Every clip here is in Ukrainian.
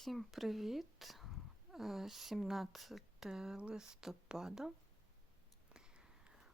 Всім привіт! Е, 17 листопада.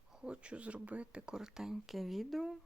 Хочу зробити коротеньке відео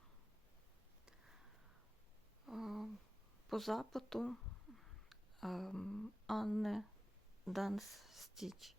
е, по запиту ем, Анни Данс Стіч.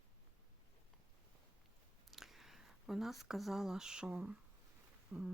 Вона сказала, що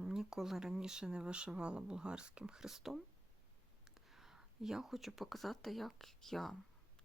ніколи раніше не вишивала болгарським хрестом. Я хочу показати, як я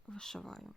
вишиваю.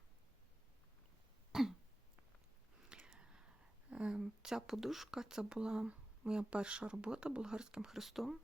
Ем, Ця подушка це була моя перша робота болгарським хрестом.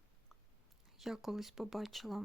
Я колись побачила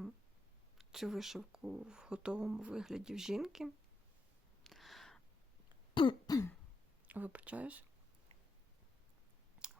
цю вишивку в готовому вигляді в жінки. Вибачаюсь.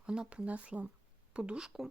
Вона принесла подушку,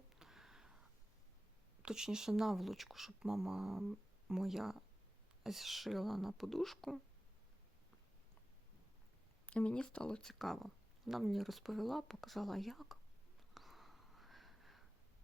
точніше наволочку, щоб мама моя зшила на подушку. І мені стало цікаво. Вона мені розповіла, показала як.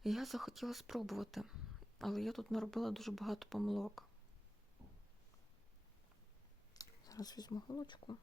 І я захотіла спробувати, але я тут наробила дуже багато помилок. Зараз візьму голочку.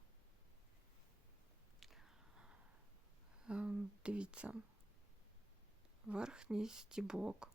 Ем, Дивіться, верхній стібок.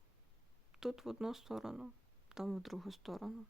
Тут в одну сторону, там в другу сторону.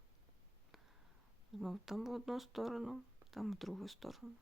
Знов там в одну сторону, там в другу сторону.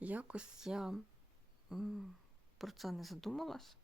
Якось я про це не задумалась.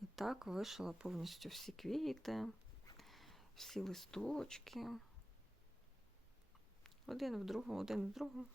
І так вишила повністю всі квіти, всі листочки. Один в другому, один в другому.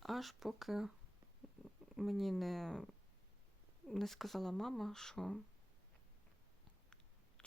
Аж поки мені не, не сказала мама, що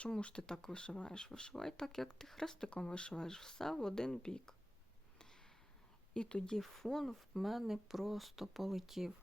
чому ж ти так вишиваєш? Вишивай так, як ти хрестиком вишиваєш, все в один бік. І тоді фон в мене просто полетів.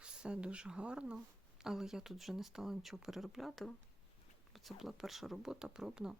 Все дуже гарно, але я тут вже не стала нічого переробляти, бо це була перша робота, пробна.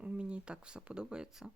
Мені і так все подобається.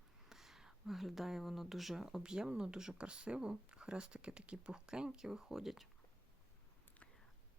Виглядає воно дуже об'ємно, дуже красиво. Хрестики такі пухкенькі виходять.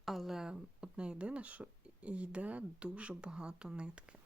Але одне єдине, що йде дуже багато нитки.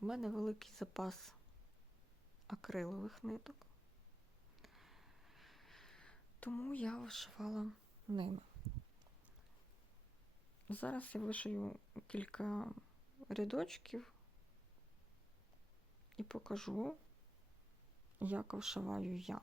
У мене великий запас акрилових ниток, тому я вишивала ними. Зараз я вишию кілька рядочків і покажу, як вишиваю я.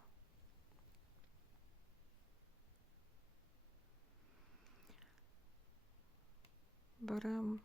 Беремо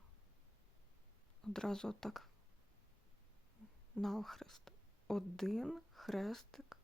одразу так навхрест. Один хрестик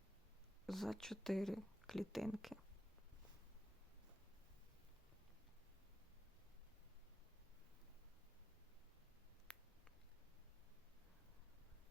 за чотири клітинки.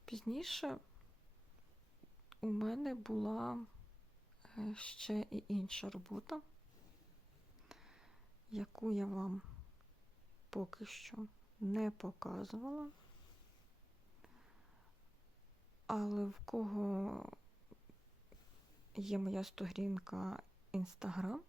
Пізніше у мене була е, ще і інша робота, яку я вам поки що не показувала. Але в кого є моя сторінка Інстаграм,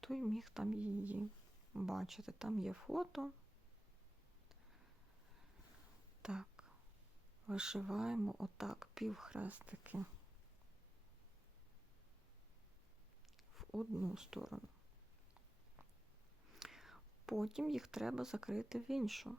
той міг там її бачити. Там є фото. Так, вишиваємо отак півхрестики в одну сторону. Потім їх треба закрити в іншу.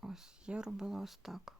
Ось, я робила ось так.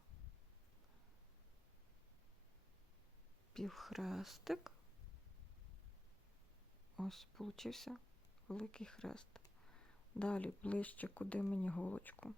Півхрестик. Ось, получився великий хрест. Далі ближче, куди мені голочку.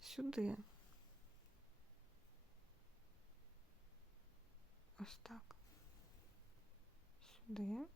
Сюди. Ось так. Сюди.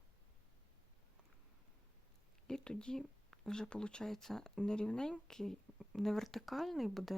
І тоді вже виходить не рівненький, не вертикальний буде,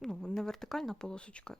ну, не вертикальна полосочка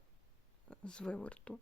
з виверту,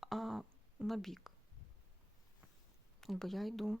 а на бік. Бо я йду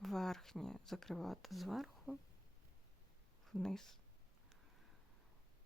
верхнє закривати зверху вниз.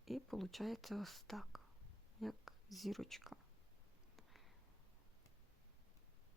І виходить ось так, як зірочка.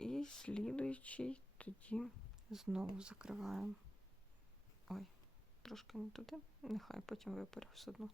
І слідуючий тоді знову закриваємо. Ой, трошки не туди, нехай потім випере все одно.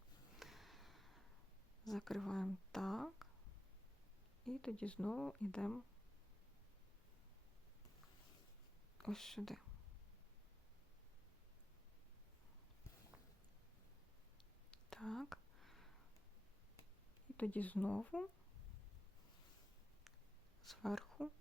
Закриваємо так. І тоді знову йдемо ось сюди. Так. І тоді знову зверху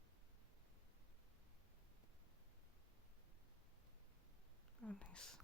вниз.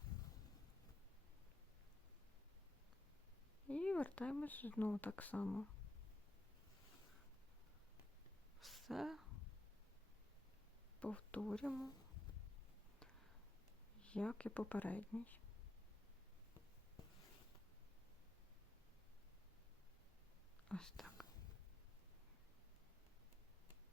І вертаємось знову так само. Все повторюємо, як і попередній. Ось так.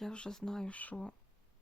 Я вже знаю, що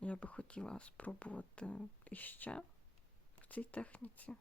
я би хотіла спробувати іще в цій техніці.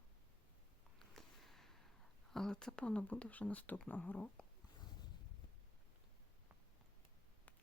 Але це, певно, буде вже наступного року.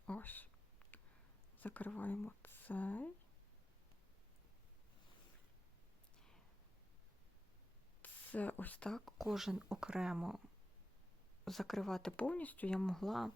Ось. Закриваємо цей. Це ось так. Кожен окремо закривати повністю я могла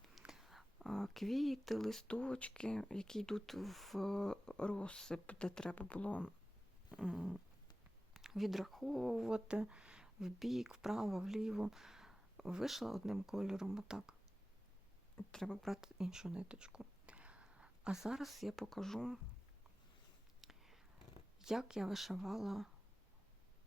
квіти, листочки, які йдуть в розсип, де треба було відраховувати в бік, вправо, вліво. Вийшла одним кольором отак. Треба брати іншу ниточку. А зараз я покажу, як я вишивала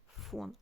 фон,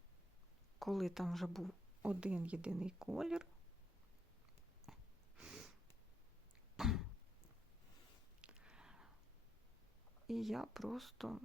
коли там вже був один єдиний колір. І я просто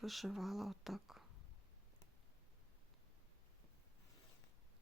вишивала отак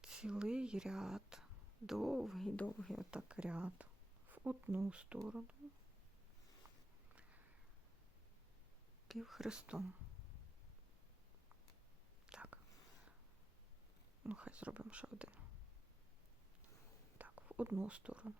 цілий ряд, довгий-довгий отак ряд в одну сторону, півхрестом. Так, ну хай зробимо ще один. Так, в одну сторону.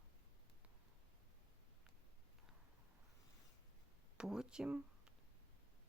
Потім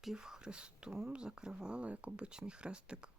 півхрестом закривала як обичний хрестик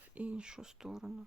в іншу сторону.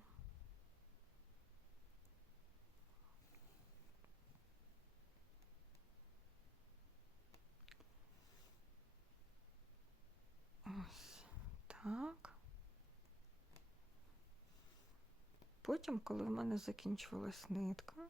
Потім, коли в мене закінчувалась нитка,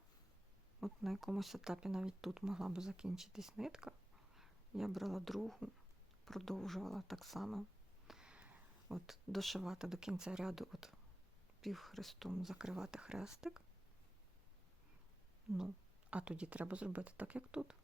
От на якомусь етапі навіть тут могла би закінчитись нитка. Я брала другу, продовжувала так само от дошивати до кінця ряду от півхрестом закривати хрестик. Ну, а тоді треба зробити так, як тут.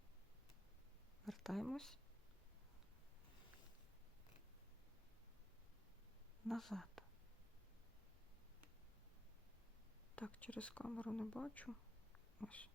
Вертаємось назад. Так, через камеру не бачу. Ось.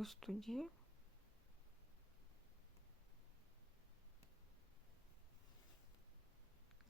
Ось тоді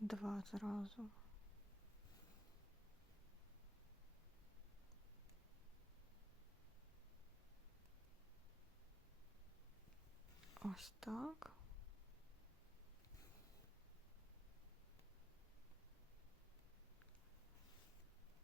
два зразу. Ось так.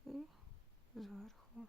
І зверху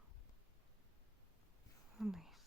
вниз.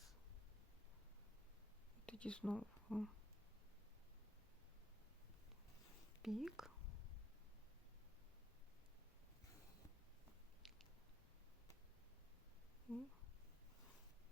І тоді знову бік.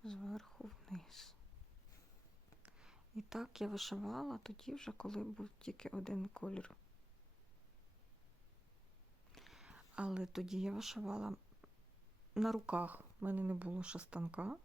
І зверху вниз. І так я вишивала тоді вже, коли був тільки один колір. Але тоді я вишивала на руках. У мене не було ще станка.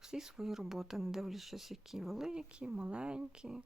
Всі свої роботи, не дивлячись, які великі, маленькі.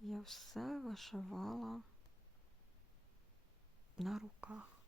Я все вишивала на руках.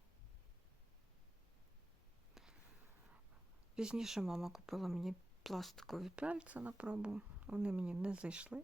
Пізніше мама купила мені пластикові пяльця на пробу. Вони мені не зайшли.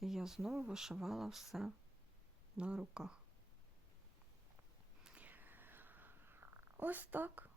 І я знову вишивала все на руках. Ось так.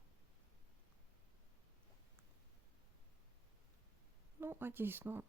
Ну, а дійсно,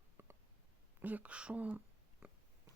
якщо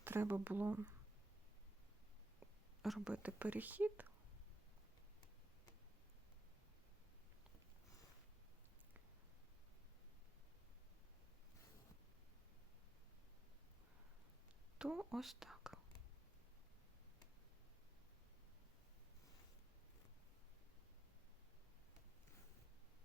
треба було робити перехід, то ось так.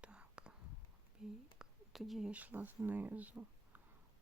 Так, бік. Тоді я йшла знизу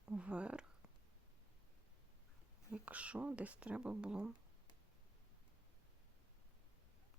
вверх, якщо десь треба було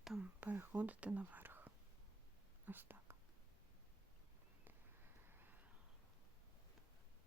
там переходити наверх. Ось так.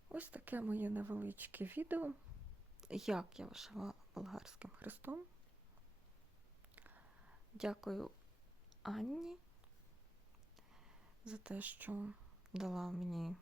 Ось таке моє невеличке відео, як я вишивала болгарським хрестом. Дякую Анні за те, що дала мені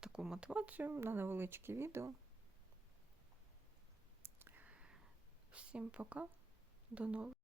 таку мотивацію на невеличке відео. Всім пока, до нових.